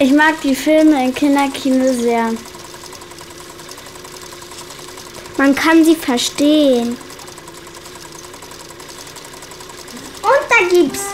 Ich mag die Filme im Kinderkino sehr. Man kann sie verstehen. Und da gibt's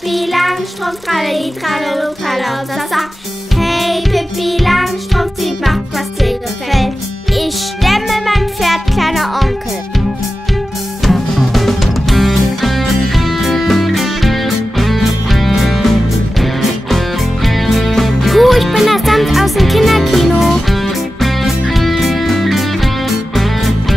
Hey Pippi Langstrumpf, tralali, tralalo, tralausasa. Hey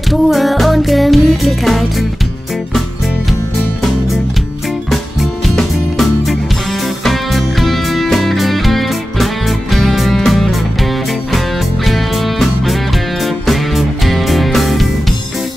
mit Ruhe und Gemütlichkeit.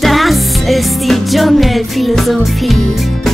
Das ist die Dschungelphilosophie.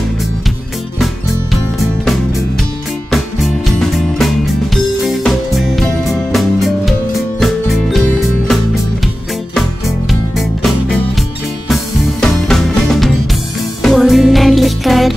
Unendlichkeit.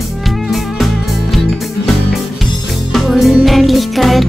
Unendlichkeit.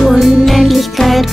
Unendlichkeit.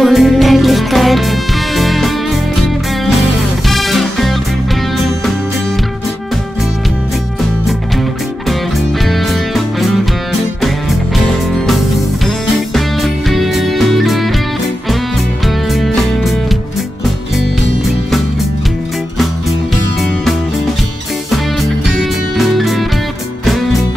Unendlichkeit.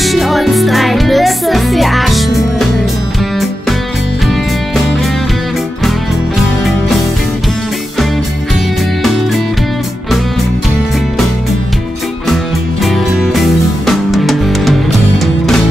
Wünschen uns drei Nüsse für Aschenbrödel.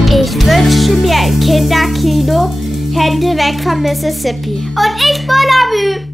Ich wünsche mir ein Kinderkino, Hände weg von Mississippi. Und ich Bullabü.